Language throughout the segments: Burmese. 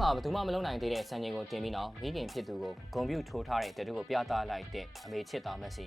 မှာဘယ်သူမှမလုံနိုင်သေးတဲ့စံချိန်ကိုတင်ပြီးနောက်မိခင်ဖြစ်သူကိုဂုံပြူထိုးထားတဲ့တတူကိုပြသလိုက်တဲ့အမေချစ်သားမက်ဆီ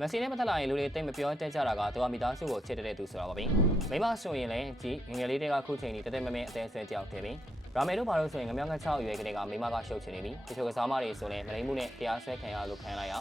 မက်ဆီနဲ့ပတ်သက်လာရင်လူတွေတိတ်မပြောတတ်ကြတာကသူကမိသားစုကိုချစ်တဲ့သူဆိုတာပါပဲမိမဆိုရင်လည်းကြည်ငငယ်လေးတွေကခုချိန်ဒီတသက်မမဲအသေးဆွဲတယောက်တည်းပဲရာမေတို့ဘာလို့ဆိုရင်ငမြောင်းင6အရွယ်ကလေးကမိမကရှုပ်ချင်နေပြီတချို့ကစားမတွေဆိုရင်မလိမ့်မှုနဲ့တရားစွဲခံရလို့ခံလိုက်ရ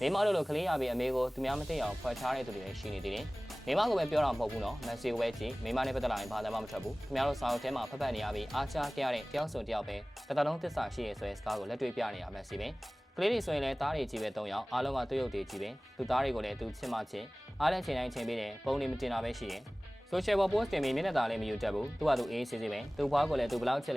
မိမတို့လိုကလေးရပြီးအမေကိုသူများမသိအောင်ဖွက်ချတဲ့သူတွေလည်းရှိနေသေးတယ် မိမကိုပဲပြောတာမဟုတ်ဘူးနော်မက်ဆီကိုပဲကြည့်မိမနဲ့ပတ်သက်လာရင်ဘာမှမထွက်ဘူးခင်ဗျားတို့စာအုပ်ထဲမှာဖတ်ဖတ်နေရပြီးအားချခဲ့ရတဲ့တယောက်ဆိုတယောက်ပဲတစ်သက်လုံးသစ္စာရှိရဆိုတဲ့စကားကိုလက်တွေ့ပြနေရမက်ဆီပဲကလေးတွေဆိုရင်လည်းသားတွေကြီးပဲ၃ယောက်အားလုံးကတွေ့ရုပ်တွေကြီးပဲသူသားတွေကိုလည်းသူချစ်မှချစ်အားလည်းချိန်တိုင်းချိန်ပေးတယ်ပုံနေမတင်တာပဲရှိရင် social web post တင်ပြီးမျက်နှာသားလည်းမယူတတ်ဘူးသူကသူအေးစစ်စစ်ပဲသူဘွားကိုလည်းသူဘယ်လောက်ချစ်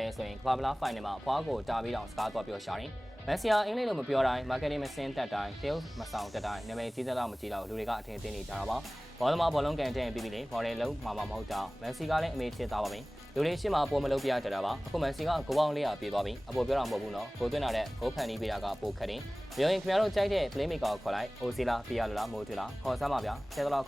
လဲဆိုရင်ကဘာဘလား file မှာဘွားကိုတာပြီးတော့စကားတော့ပြောရှာတယ် မက်ဆီယာအင်္ဂလိပ်လိုမပြောတိုင်း marketing မစင်းတက်တိုင်း sales မဆောင်တက်တိုင်းနာမည်ကြီးစလောက်မကြီးတော့လူတွေကအထင်သိနေကြတာပါဘောလုံးမဘောလုံးကန်တဲ့ပြီးပြီလေဘော်တယ်လုံးမှာမမဟုတ်တော့မက်ဆီကလည်းအမေချစ်သားပါပဲလူတွေရှင်းမှာပေါ်မလုပ်ပြကြတာပါအခုမက်ဆီကကိုပေါင်းလေးရပြေးသွားပြီအပေါ်ပြောတာမဟုတ်ဘူးနော်ကိုသွင်းလာတဲ့ဂိုးဖန်နီးပေးတာကပိုခက်တယ်ပြောရင်ခင်ဗျားတို့ကြိုက်တဲ့ playmaker ကိုခေါ်လိုက်အိုစီလာပီယာလိုလားမိုးထူလားခေါ်စမ်းပါဗျာဆယ်တော့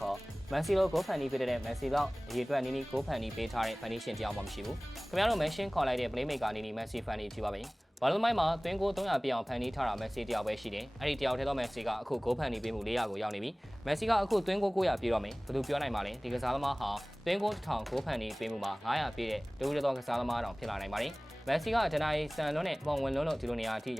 ခေါ်မက်ဆီလိုဂိုးဖန်နီးပေးတဲ့မက်ဆီတော့အရေးအတွက်နီးနီးဂိုးဖန်နီးပေးထားတဲ့ foundation တရားမှမရှိဘူးခင်ဗျားတို့ mention ခေါ်လိုက်တဲ့ playmaker နီးနီး Messi fan တွေကြီးပါပဲ ဘာလို့မိုင်းမှာတွင်းကို300ပြည့်အောင်ဖန်တီးထားတာမက်ဆီတယောက်ပဲရှိတယ်။အဲ့ဒီတယောက်ထဲသောမက်ဆီကအခုဂိုးဖန်တီးပေးမှု400ကိုရောက်နေပြီ။မက်ဆီကအခုတွင်းကို900ပြည့်တော့မယ်။ဘယ်သူပြောနိုင်မှာလဲ။ဒီကစားသမားဟာတွင်းကို1000ဂိုးဖန်တီးပေးမှုမှာ900ပြည့်တဲ့တူတူသောကစားသမားတောင်ဖြစ်လာနိုင်ပါတယ်။မက်ဆီကဒနိုင်ဆန်လွန်းနဲ့ပုံဝင်လွန်းလို့ဒီလိုနေရာအထိ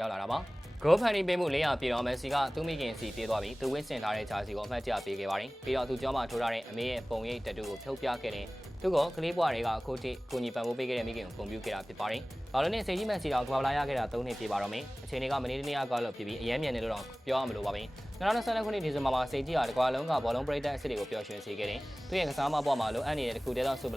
ရောက်လာတာပါ။ ဂိုးဖန်တီးပေးမှု400ပြည့်တော့မက်ဆီကသူ့မိခင်စီပြေးသွားပြီးသူဝစ်စင်ထားတဲ့ဂျာစီကိုအမှတ်တရပေးခဲ့ပါတယ်။ပြီးတော့သူကြောမှာထိုးထားတဲ့အမေရဲ့ပုံရိပ်တတူကိုဖြုတ်ပြခဲ့တဲ့သူကကလေးဘွားတွေကအခုထိကိုညီပံပိုးပေးခဲ့တဲ့မိခင်ကိုပုံပြခဲ့တာဖြစ်ပါတယ်။ဘာလို့လဲစေကြီးမန်စီတော်ကဘာလာရခဲ့တာ၃နှစ်ပြပါတော့မယ်။အချိန်တွေကမနေ့တနေ့ကလို့ဖြစ်ပြီးအရင်မြန်နေလို့တော့ပြောရမလို့ပါပဲ။2022ခုနှစ်ဒီဇင်ဘာမှာစေကြီးကတကွာလုံးကဘောလုံးပရိသတ်အစ်စ်တွေကိုပျော်ရွှင်စေခဲ့တယ်။သူရဲ့ကစားမပေါ်မှာလိုအပ်နေတဲ့တခုတည်းသောဆူပ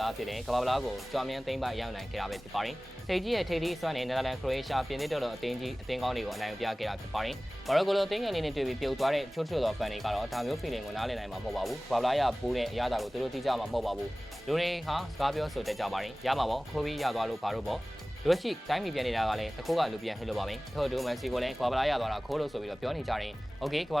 လာဖြစ်တဲ့ကဘာပလာကိုကြွားမြန်းသိမ့်ပရောက်နိုင်ခဲ့တာပဲဖြစ်ပါတယ်။စေကြီးရဲ့ထိပ်သီးအစွမ်းနဲ့နယ်သာလန်ခရိုအေးရှားပြင်သစ်တို့လိုအသင်းကြီးအသင်းကောင်းတွေကိုအနိုင်ပြခဲ့တာဖြစ်ပါတယ်။ဘာရိုကိုလိုတင်းငယ်လေးနဲ့တွေ့ပြီးပြုတ်သွားတဲ့ချို့ချို့သောဖန်တွေကတော့ဒါမျိုး feeling ကိုနားလည်နိုင်မှာမဟုတ်ပါဘူး။ဘာဗလာရပိုးတဲ့အရသာကိုသူတို့သိကြမှာမဟုတ်ပါဘူး။လူတွေဟာစကားပြောဆိုတတ်ကြပါတယ်။ရမှာပေါ့ခိုးပြီးရသွားလို့ဘာလို့ပေါ့တို့ရှိတိုင်းပြည်ပြန်နေတာကလည်းတခုကလူပြန်ဖြစ်လို့ပါပဲထို့ဒိုမန်စီကိုလည်းခွာပလာရသွားတာခိုးလို့ဆိုပြီးတော့ပြောနေကြတယ်။ Okay ခွာ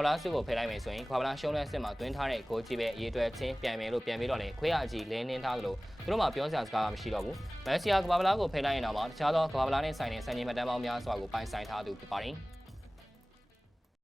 ပလာစုကိုဖယ်လိုက်မယ်ဆိုရင်ခွာပလာရှုံးတဲ့အစစ်မှာတွင်းထားတဲ့ကိုကြီးပဲအရေးအတွက်ချင်းပြန်မယ်လို့ပြန်ပြီးတော့လည်းခွေးရအကြီးလဲနှင်းထားသလိုသူတို့မှပြောစရာစကားမရှိတော့ဘူး။မန်စီယာခွာပလာကိုဖယ်လိုက်ရင်တော့မှတခြားသောခွာပလာနဲ့ဆိုင်တဲ့စံချိန်မတန်းပေါင်းများစွာကိုပိုင်ဆိုင်ထားသူဖြစ်ပါတယ်။